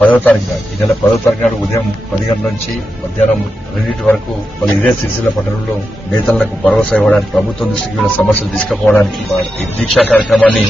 పదవ తారీఖు నాడు. ఈ నెల పదవ తారీఖు నాడు ఉదయం పది గంటల నుంచి మధ్యాహ్నం రెండింటి వరకు మన ఇదే సిరిసిల్ల పట్టణంలో నేతలకు భరోసా ఇవ్వడానికి ప్రభుత్వం దృష్టికి వీళ్ళ సమస్యలు తీసుకుపోవడానికి ఈ దీక్షా కార్యక్రమాన్ని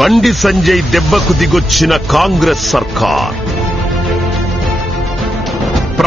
బండి సంజయ్ దెబ్బకు దిగొచ్చిన కాంగ్రెస్ సర్కార్.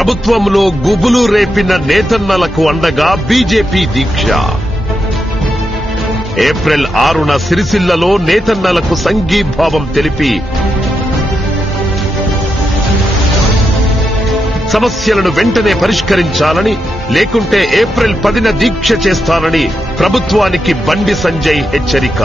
ప్రభుత్వంలో గుబులు రేపిన నేతన్నలకు అండగా బీజేపీ దీక్ష. ఏప్రిల్ ఆరున సిరిసిల్లలో నేతన్నలకు సంఘీభావం తెలిపి. సమస్యలను వెంటనే పరిష్కరించాలని లేకుంటే ఏప్రిల్ పదిన దీక్ష చేస్తానని ప్రభుత్వానికి బండి సంజయ్ హెచ్చరిక.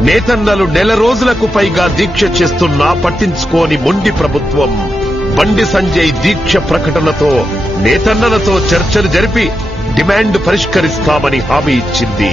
నేతన్నలు నెల రోజులకు పైగా దీక్ష చేస్తున్నా పట్టించుకోని మొండి ప్రభుత్వం. బండి సంజయ్ దీక్ష ప్రకటనతో నేతన్నలతో చర్చలు జరిపి డిమాండ్ పరిష్కరిస్తామని హామీ ఇచ్చింది.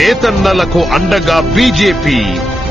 నేతన్నలకు అండగా బీజేపీ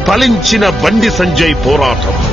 ఫలించిన బండి సంజయ్ పోరాటం.